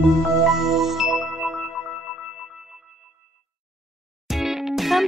Come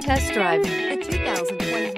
test drive the 2021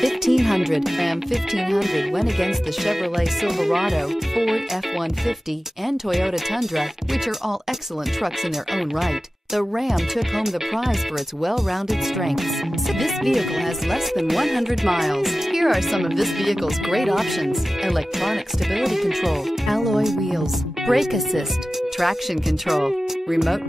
1500. Ram 1500 went against the Chevrolet Silverado, Ford F-150, and Toyota Tundra, which are all excellent trucks in their own right. The Ram took home the prize for its well-rounded strengths. So this vehicle has less than 100 miles. Here are some of this vehicle's great options. Electronic stability control, alloy wheels, brake assist, traction control, remote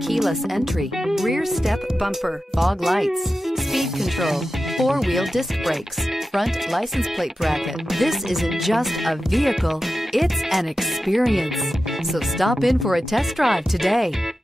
keyless entry, rear step bumper, fog lights, speed control, four-wheel disc brakes, front license plate bracket. This isn't just a vehicle, it's an experience. So stop in for a test drive today.